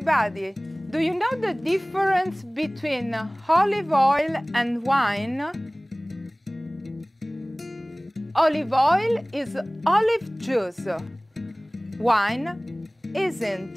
everybody! Do you know the difference between olive oil and wine? Olive oil is olive juice. Wine isn't.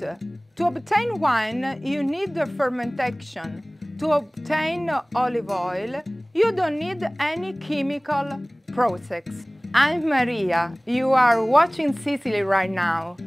To obtain wine, you need the fermentation. To obtain olive oil, you don't need any chemical process. I'm Maria. You are watching Sicily right now.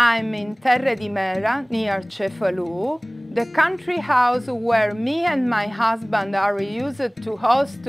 I'm in Terre di Himera, near Cefalù, the country house where me and my husband are used to host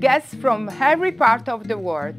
guests from every part of the world.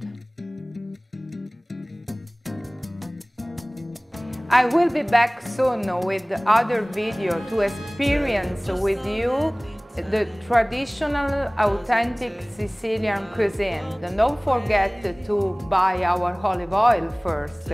I will be back soon with other video to experience with you the traditional authentic Sicilian cuisine. don't forget to buy our olive oil first.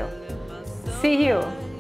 See you!